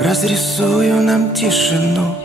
Разрисую нам тишину.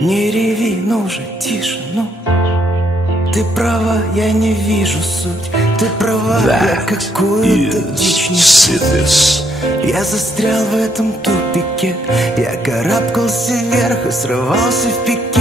Не реви, ну же, тишину. Ты права, я не вижу суть. Ты права, я какую-то дичь несу. Я застрял в этом тупике. Я карабкался вверх и срывался в пике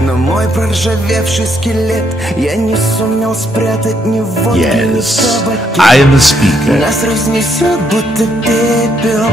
но мой проржавевший скелет Я не сумел спрятать ни в водке, Yes, ни в. Нас разнесет, будто пепел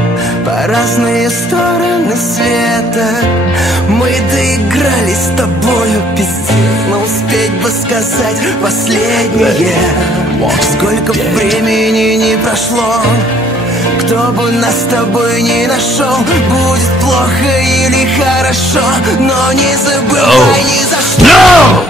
По разные стороны света. Мы доигрались с тобою пиздец Но успеть бы сказать последнее. Сколько времени не прошло кто бы нас с тобой не нашел Будет плохо или хорошо Но не забывай ни за что.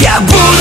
Я буду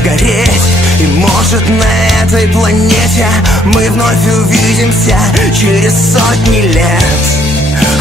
сгореть. И может на этой планете Мы вновь увидимся через сотни лет.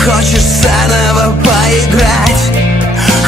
Хочешь заново поиграть?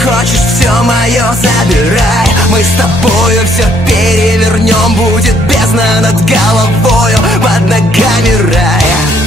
Хочешь все мое забирай? Мы с тобою все перевернем Будет бездна над головою Под ногами рая.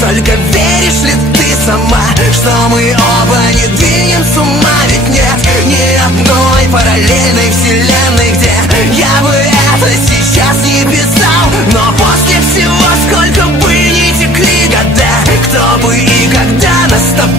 Только веришь ли ты сама, что мы оба не двинем с ума? Ведь нет ни одной параллельной вселенной,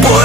porra.